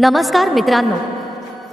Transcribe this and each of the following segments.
नमस्कार मित्रांनो.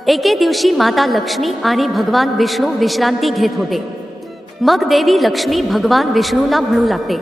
एके दिवशी माता लक्ष्मी आणि भगवान विष्णू विश्रांती घेत होते. मग देवी लक्ष्मी भगवान विष्णूला म्हणू लागते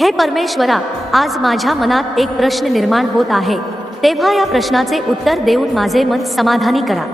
हे परमेश्वरा आज माझ्या मनात एक प्रश्न निर्माण होत आहे. तेव्हा या प्रश्नाचे उत्तर देऊन माझे मन समाधानी करा.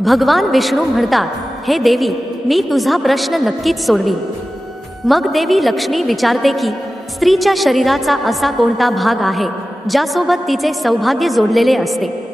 भगवान विष्णू म्हणतात हे देवी मी तुझा प्रश्न नक्कीच सोडवीन. मग देवी लक्ष्मी विचारते की स्त्रीच्या शरीराचा असा कोणता भाग आहे ज्यासोबत तिचे सौभाग्य जोडलेले असते?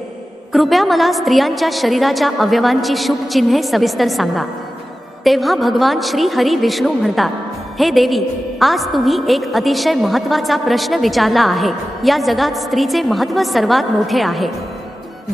कृपया मला स्त्रियांच्या शरीराच्या अवयवांची शुभ चिन्हे सविस्तर सांगा. तेव्हा भगवान श्री हरी विष्णू म्हणतात हे देवी आज तुम्ही एक अतिशय महत्त्वाचा प्रश्न विचारला आहे. या जगात स्त्रीचे महत्त्व सर्वात मोठे आहे.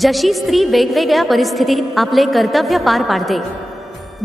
जशी स्त्री वेगवेगळ्या परिस्थितीत आपले कर्तव्य पार पाडते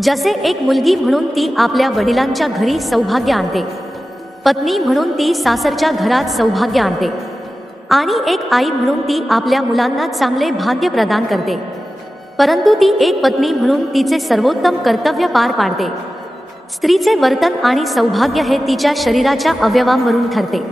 जसे एक मुलगी म्हणून ती आपल्या वडिलांच्या घरी सौभाग्य आणते. पत्नी म्हणून ती सासरच्या घरात सौभाग्य आणते. आणि एक आई म्हणून ती आपल्या मुलांना चांगले भाग्य प्रदान करते. परंतु ती एक पत्नी म्हणून तिचे सर्वोत्तम कर्तव्य पार पाडते. स्त्रीचे वर्तन आणि सौभाग्य हे तिच्या शरीराच्या अवयवांवरून ठरते.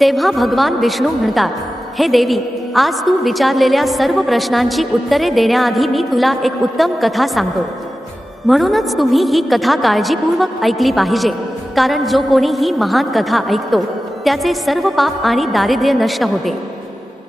तेव्हा भगवान विष्णू म्हणतात हे देवी आज तू विचारलेल्या सर्व प्रश्नांची उत्तरे देण्याआधी मी तुला एक उत्तम कथा सांगतो. म्हणूनच तुम्ही ही कथा काळजीपूर्वक ऐकली पाहिजे कारण जो कोणी ही महान कथा ऐकतो त्याचे सर्व पाप आणि दारिद्र्य नष्ट होते.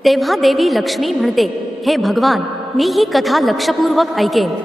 तेव्हा देवी लक्ष्मी म्हणते हे भगवान मी ही कथा लक्षपूर्वक ऐकेन.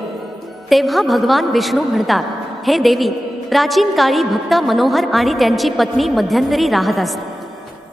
तेव्हा भगवान विष्णू म्हणतात हे देवी प्राचीन काळी भक्त मनोहर आणि त्यांची पत्नी मध्यंतरी राहत असत.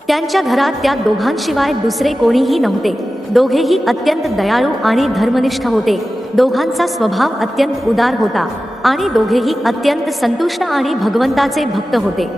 त्यांच्या घरात त्या दोघांशिवाय दुसरे कोणीही नव्हते. दोघेही अत्यंत दयाळू आणि धर्मनिष्ठ होते. दोघांचा स्वभाव अत्यंत उदार होता आणि दोघेही अत्यंत संतुष्ट आणि भगवंताचे भक्त होते.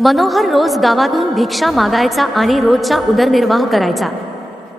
मनोहर रोज गावातून भिक्षा मागायचा आणि रोजचा उदरनिर्वाह करायचा.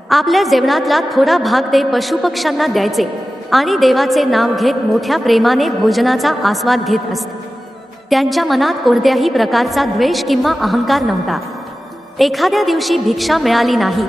आपल्या जेवणातला थोडा भाग ते पशुपक्ष्यांना द्यायचे आणि देवाचे नाव घेत मोठ्या प्रेमाने भोजनाचा आस्वाद घेत असत. त्यांच्या मनात कोणत्याही प्रकारचा द्वेष किंवा अहंकार नव्हता. एखाद्या दिवशी भिक्षा मिळाली नाही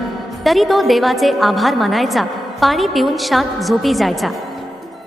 तरी तो देवाचे आभार मानायचा पाणी पिऊन शांत झोपी जायचा.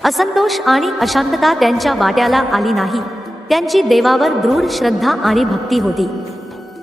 असंतोष आणि अशांतता त्यांच्या वाट्याला आली नाही. त्यांची देवावर दृढ श्रद्धा आणि भक्ती होती.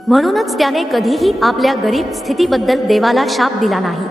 म्हणूनच त्याने कधीही आपल्या गरीब स्थितीबद्दल देवाला शाप दिला नाही.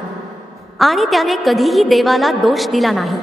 आणि त्याने कधीही देवाला दोष दिला नाही.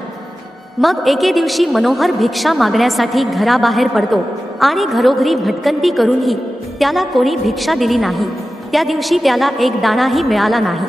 मग एके दिवशी मनोहर भिक्षा मागण्यासाठी घराबाहेर पडतो आणि घरोघरी भटकंती करूनही त्याला कोणी भिक्षा दिली नाही. त्या दिवशी त्याला एक दाणाही मिळाला नाही.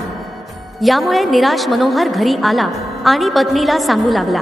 यामुळे निराश मनोहर घरी आला आणि पत्नीला सांगू लागला.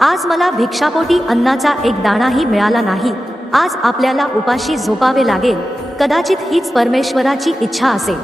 आज मला भिक्षापोटी अन्नाचा एक दाणाही मिळाला नाही. आज आपल्याला उपाशी झोपावे लागेल. कदाचित हीच परमेश्वराची इच्छा असेल.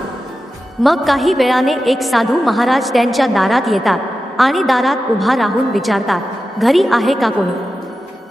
मग काही वेळाने एक साधू महाराज त्यांच्या दारात येतात आणि दारात उभा राहून विचारतात घरी आहे का कोणी?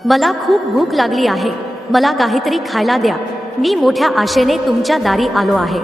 मला खूप भूक लागली आहे. मला काहीतरी खायला द्या. मी मोठ्या आशेने तुमच्या दारी आलो आहे.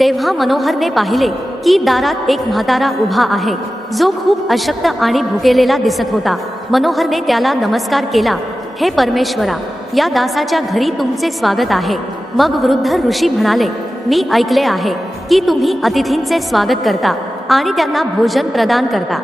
तेव्हा मनोहरने पाहिले की दारात एक म्हातारा उभा आहे. जो खूप अशक्त आणि भुकेलेला दिसत होता. मनोहरने त्याला नमस्कार केला. हे परमेश्वरा या दासाच्या घरी तुमचे स्वागत आहे. मग वृद्ध ऋषी म्हणाले मी ऐकले आहे की तुम्ही अतिथींचे स्वागत करता आणि त्यांना भोजन प्रदान करता.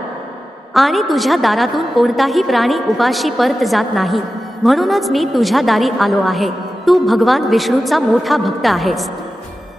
आणि तुझ्या दारातून कोणताही प्राणी उपाशी परत जात नाही. म्हणूनच मी तुझ्या दारी आलो आहे. तू भगवान विष्णूचा मोठा भक्त आहेस.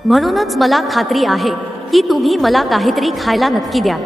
म्हणूनच मला खात्री आहे की तुम्ही मला काहीतरी खायला नक्की द्याल.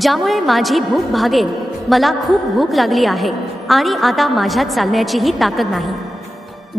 ज्यामुळे माझी भूक भागेल मला खूप भूक लागली आहे आणि आता माझ्यात चालण्याचीही ताकद नाही.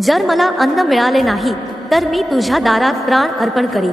जर मला अन्न मिळाले नाही तर मी तुझ्या दारात प्राण अर्पण करीन.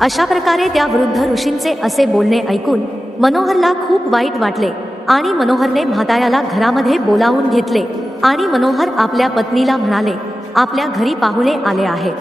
अशा प्रकारे त्या वृद्ध ऋषींचे असे बोलणे ऐकून मनोहरला खूप वाईट वाटले आणि मनोहरने म्हाताऱ्याला घरामध्ये बोलावून घेतले आणि मनोहर आपल्या पत्नीला म्हणाले आपल्या घरी पाहुणे आले आहे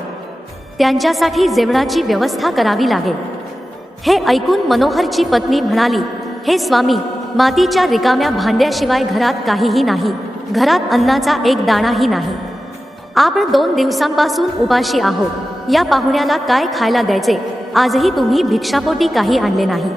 त्यांच्यासाठी जेवणाची व्यवस्था करावी लागेल. हे ऐकून मनोहरची पत्नी म्हणाली हे स्वामी मातीच्या रिकाम्या भांड्याशिवाय घरात काहीही नाही. घरात अन्नाचा एक दाणाही नाही. आपण दोन दिवसांपासून उपाशी आहोत. या पाहुण्याला काय खायला द्यायचे? आजही तुम्ही भिक्षापोटी काही आणले नाही.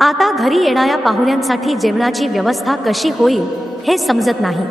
आता घरी येणाऱ्या पाहुण्यांसाठी जेवणाची व्यवस्था कशी होईल हे समजत नाही.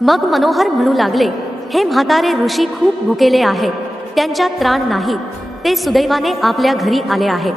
मग मनोहर म्हणू लागले हे म्हातारे ऋषी खूप भुकेले आहेत. त्यांच्यात त्राण नाही ते सुदैवाने आपल्या घरी आले आहेत.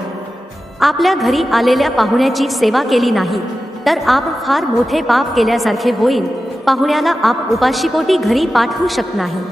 आपल्या घरी आलेल्या पाहुण्याची सेवा केली नाही तर आप फार मोठे पाप केल्यासारखे होईल पाहुण्याला आप उपाशीपोटी घरी पाठवू शकत नाही.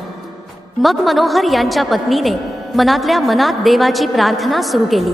मग मनोहर यांच्या पत्नीने मनातल्या मनात देवाची प्रार्थना सुरू केली.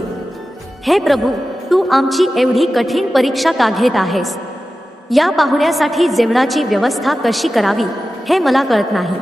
हे प्रभू तू आमची एवढी कठीण परीक्षा का घेत आहेस? या पाहुण्यासाठी जेवणाची व्यवस्था कशी करावी हे मला कळत नाही.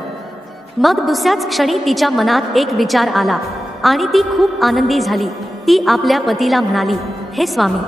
मग दुसऱ्याच क्षणी तिच्या मनात एक विचार आला. आणि ती खूप आनंदी झाली. ती आपल्या पतीला म्हणाली हे स्वामी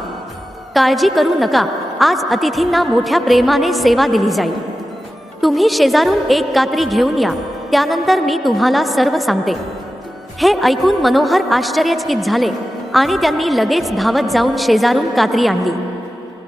काळजी करू नका. आज अतिथींना मोठ्या प्रेमाने सेवा दिली जाईल. तुम्ही शेजारून एक कात्री घेऊन या. त्यानंतर मी तुम्हाला सर्व सांगते. हे ऐकून मनोहर आश्चर्यचकित झाले आणि त्यांनी लगेच धावत जाऊन शेजारून कात्री आणली.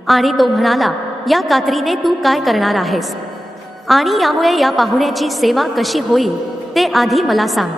आणि तो म्हणाला या कात्रीने तू काय करणार आहेस? आणि यामुळे या पाहुण्याची सेवा कशी होईल ते आधी मला सांग.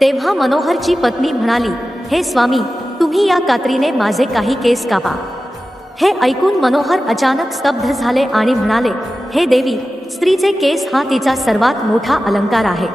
तेव्हा मनोहरची पत्नी म्हणाली हे स्वामी तुम्ही या कात्रीने माझे काही केस कापा. हे ऐकून मनोहर अचानक स्तब्ध झाले आणि म्हणाले हे देवी स्त्रीचे केस हा तिचा सर्वात मोठा अलंकार आहे.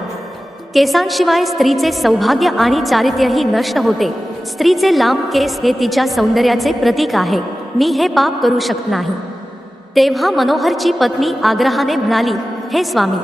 केसांशिवाय स्त्रीचे सौभाग्य आणि चारित्र्यही नष्ट होते. स्त्रीचे लांब केस हे तिच्या सौंदर्याचे प्रतीक आहे. मी हे पाप करू शकत नाही. तेव्हा मनोहरची पत्नी आग्रहाने म्हणाली हे स्वामी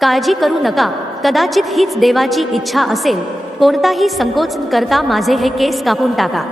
काळजी करू नका. कदाचित हीच देवाची इच्छा असेल कोणताही संकोच न करता माझे हे केस कापून टाका.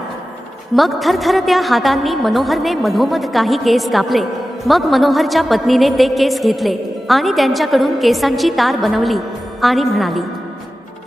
मग थरथरत्या हातांनी मनोहरने मधोमध काही केस कापले. मग मनोहरच्या पत्नीने ते केस घेतले आणि त्यांच्याकडून केसांची तार बनवली आणि म्हणाली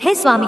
हे स्वामी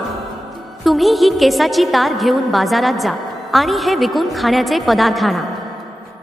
तुम्ही ही केसाची तार घेऊन बाजारात जा आणि हे विकून खाण्याचे पदार्थ आणा.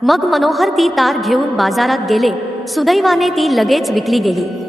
मग मनोहर ती तार घेऊन बाजारात गेले. सुदैवाने ती लगेच विकली गेली.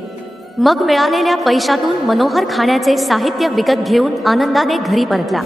मग मिळालेल्या पैशातून मनोहर खाण्याचे साहित्य विकत घेऊन आनंदाने घरी परतला.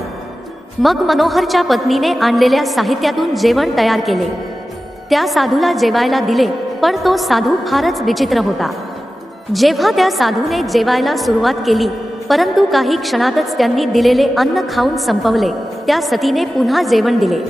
मग मनोहरच्या पत्नीने आणलेल्या साहित्यातून जेवण तयार केले. त्या साधूला जेवायला दिले पण तो साधू फारच विचित्र होता. जेव्हा त्या साधूने जेवायला सुरुवात केली परंतु काही क्षणातच त्यांनी दिलेले अन्न खाऊन संपवले त्या सतीने पुन्हा जेवण दिले.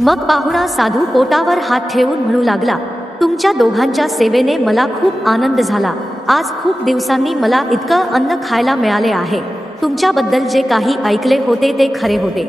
मग पाहुणा साधू पोटावर हात ठेवून म्हणू लागला तुमच्या दोघांच्या सेवेने मला खूप आनंद झाला. आज खूप दिवसांनी मला इतकं अन्न खायला मिळाले आहे. तुमच्याबद्दल जे काही ऐकले होते ते खरे होते.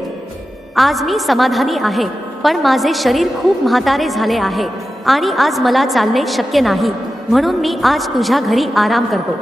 आज मी समाधानी आहे पण माझे शरीर खूप म्हातारे झाले आहे आणि आज मला चालणे शक्य नाही म्हणून मी आज तुझ्या घरी आराम करतो.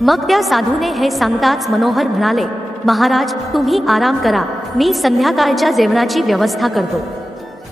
मग त्या साधूने हे सांगताच मनोहर म्हणाले महाराज तुम्ही आराम करा मी संध्याकाळच्या जेवणाची व्यवस्था करतो.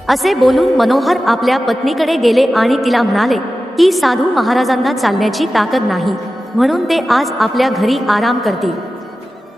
असे बोलून मनोहर आपल्या पत्नीकडे गेले आणि तिला म्हणाले की साधू महाराजांना चालण्याची ताकद नाही म्हणून ते आज आपल्या घरी आराम करतील.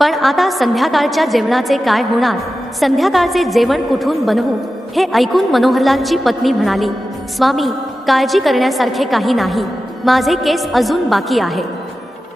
पण आता संध्याकाळच्या जेवणाचे काय होणार? संध्याकाळचे जेवण कुठून बनवू? हे ऐकून मनोहरलालची पत्नी म्हणाली स्वामी काळजी करण्यासारखे काही नाही. माझे केस अजून बाकी आहे.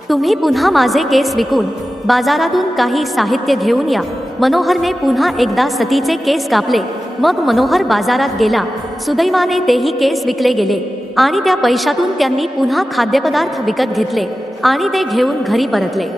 तुम्ही पुन्हा माझे केस विकून बाजारातून काही साहित्य घेऊन या. मनोहरने पुन्हा एकदा सतीचे केस कापले. मग मनोहर बाजारात गेला. सुदैवाने तेही केस विकले गेले. आणि त्या पैशातून त्यांनी पुन्हा खाद्यपदार्थ विकत घेतले आणि ते घेऊन घरी परतले.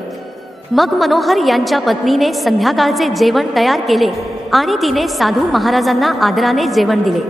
मग मनोहर यांच्या पत्नीने संध्याकाळचे जेवण तयार केले आणि तिने साधू महाराजांना आदराने जेवण दिले.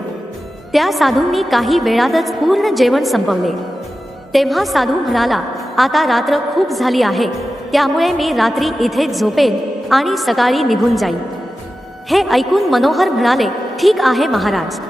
त्या साधूंनी काही वेळातच पूर्ण जेवण संपवले. तेव्हा साधू म्हणाला आता रात्र खूप झाली आहे त्यामुळे मी रात्री इथे झोपेन आणि सकाळी निघून जाईन. हे ऐकून मनोहर म्हणाले ठीक आहे महाराज.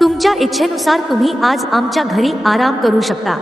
तुमच्या इच्छेनुसार तुम्ही आज आमच्या घरी आराम करू शकता.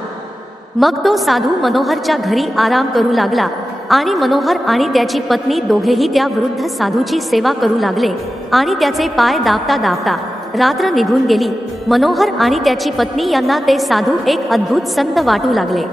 मग तो साधू मनोहरच्या घरी आराम करू लागला आणि मनोहर आणि त्याची पत्नी दोघेही त्या वृद्ध साधूची सेवा करू लागले आणि त्याचे पाय दाबता दाबता रात्र निघून गेली. मनोहर आणि त्याची पत्नी यांना ते साधू एक अद्भुत संत वाटू लागले.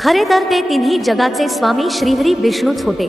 खरे तर ते तिन्ही जगाचे स्वामी श्रीहरी विष्णूच होते.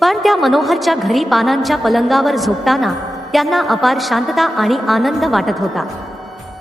पण त्या मनोहरच्या घरी पानांच्या पलंगावर झोपताना त्यांना अपार शांतता आणि आनंद वाटत होता.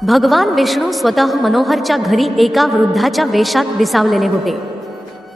भगवान विष्णू स्वतः मनोहरच्या घरी एका वृद्धाच्या वेशात विसावलेले होते.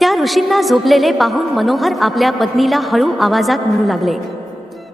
त्या ऋषींना झोपलेले पाहून मनोहर आपल्या पत्नीला हळू आवाजात म्हणू लागले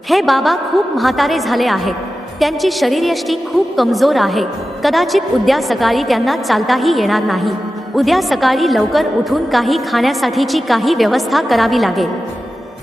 हे बाबा खूप म्हातारे झाले आहेत. त्यांची शरीरयष्टी खूप कमजोर आहे. कदाचित उद्या सकाळी त्यांना चालताही येणार नाही. उद्या सकाळी लवकर उठून काही खाण्यासाठीची काही व्यवस्था करावी लागेल.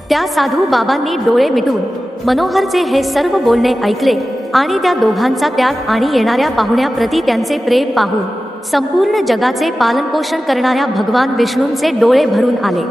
त्या साधू बाबांनी डोळे मिटून मनोहरचे हे सर्व बोलणे ऐकले आणि त्या दोघांचा त्याग आणि येणाऱ्या पाहुण्याप्रती त्यांचे प्रेम पाहून संपूर्ण जगाचे पालनपोषण करणाऱ्या भगवान विष्णूंचे डोळे भरून आले.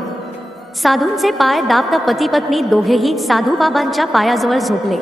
साधूंचे पाय दाप्त पतीपत्नी दोघेही साधूबाबांच्या पायाजवळ झोपले.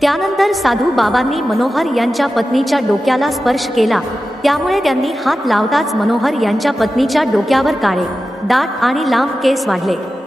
त्यानंतर साधू बाबांनी मनोहर यांच्या पत्नीच्या डोक्याला स्पर्श केला. त्यामुळे त्यांनी हात लावताच मनोहर यांच्या पत्नीच्या डोक्यावर काळे दाट आणि लांब केस वाढले.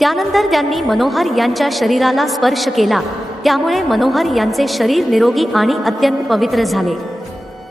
त्यानंतर त्यांनी मनोहर यांच्या शरीराला स्पर्श केला. त्यामुळे मनोहर यांचे शरीर निरोगी आणि अत्यंत पवित्र झाले.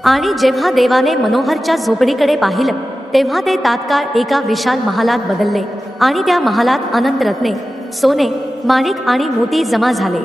आणि जेव्हा देवाने मनोहरच्या झोपडीकडे पाहिलं तेव्हा ते तात्काळ एका विशाल महालात बदलले आणि त्या महालात अनंत रत्ने सोने माणिक आणि मोती जमा झाले.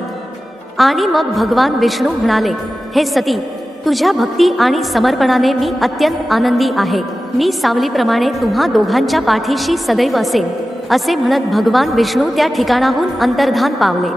आणि मग भगवान विष्णू म्हणाले हे सती तुझ्या भक्ती आणि समर्पणाने मी अत्यंत आनंदी आहे. मी सावलीप्रमाणे तुम्हा दोघांच्या पाठीशी सदैव असेल असे म्हणत भगवान विष्णू त्या ठिकाणाहून अंतर्धान पावले.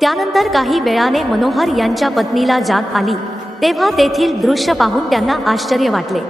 त्यानंतर काही वेळाने मनोहर यांच्या पत्नीला जाग आली तेव्हा तेथील दृश्य पाहून त्यांना आश्चर्य वाटले.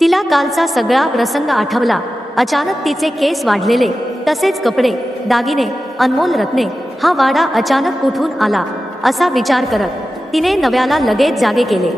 तिला कालचा सगळा प्रसंग आठवला. अचानक तिचे केस वाढलेले तसेच कपडे दागिने अनमोल रत्ने हा वाडा अचानक कुठून आला असा विचार करत तिने नव्याला लगेच जागे केले.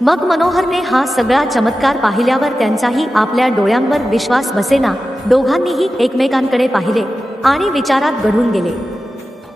मग मनोहरने हा सगळा चमत्कार पाहिल्यावर त्यांचाही आपल्या डोळ्यांवर विश्वास बसेना दोघांनीही एकमेकांकडे पाहिले आणि विचारात घडून गेले.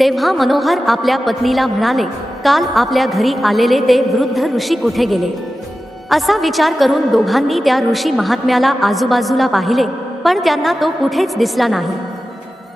तेव्हा मनोहर आपल्या पत्नीला म्हणाले काल आपल्या घरी आलेले ते वृद्ध ऋषी कुठे गेले? असा विचार करून दोघांनी त्या ऋषी महात्म्याला आजूबाजूला पाहिले पण त्यांना तो कुठेच दिसला नाही.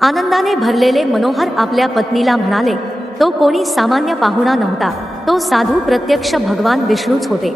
आनंदाने भरलेले मनोहर आपल्या पत्नीला म्हणाले तो कोणी सामान्य पाहुणा नव्हता तो साधू प्रत्यक्ष भगवान विष्णूच होते.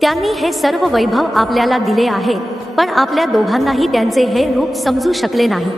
त्यांनी हे सर्व वैभव आपल्याला दिले आहे पण आपल्या दोघांनाही त्यांचे हे रूप समजू शकले नाही.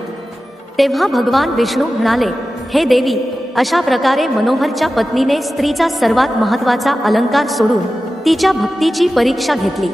तेव्हा भगवान विष्णू म्हणाले हे देवी अशा प्रकारे मनोहरच्या पत्नीने स्त्रीचा सर्वात महत्त्वाचा अलंकार सोडून तिच्या भक्तीची परीक्षा घेतली.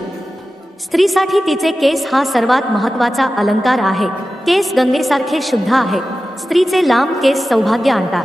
स्त्रीसाठी तिचे केस हा सर्वात महत्त्वाचा अलंकार आहे. केस गंगेसारखे शुद्ध आहे. स्त्रीचे लांब केस सौभाग्य आणतात.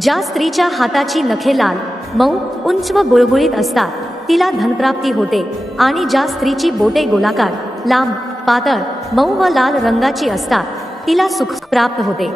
ज्या स्त्रीच्या हाताची नखे लाल मऊ उंच व गुळगुळीत असतात तिला धनप्राप्ती होते आणि ज्या स्त्रीची बोटे गोलाकार लांब पातळ मऊ व लाल रंगाची असतात. तिला सुख प्राप्त होते.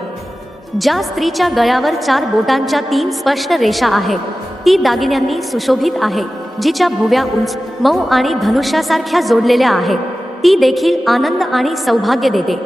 ज्या स्त्रीच्या गळ्यावर चार बोटांच्या तीन स्पष्ट रेषा आहेत ती दागिन्यांनी सुशोभित आहे जिच्या भुव्या उंच मऊ आणि धनुष्यासारख्या जोडलेल्या आहेत. ती देखील आनंद आणि सौभाग्य देते.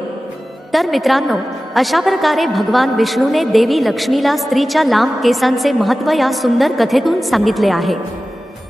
तर मित्रांनो अशा प्रकारे भगवान विष्णूने देवी लक्ष्मीला स्त्रीच्या लांब केसांचे महत्त्व या सुंदर कथेतून सांगितले आहे.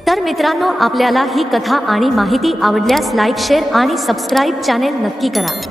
तर मित्रांनो आपल्याला ही कथा आणि माहिती आवडल्यास लाईक शेअर आणि सबस्क्राईब चॅनेल नक्की करा.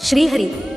श्रीहरी.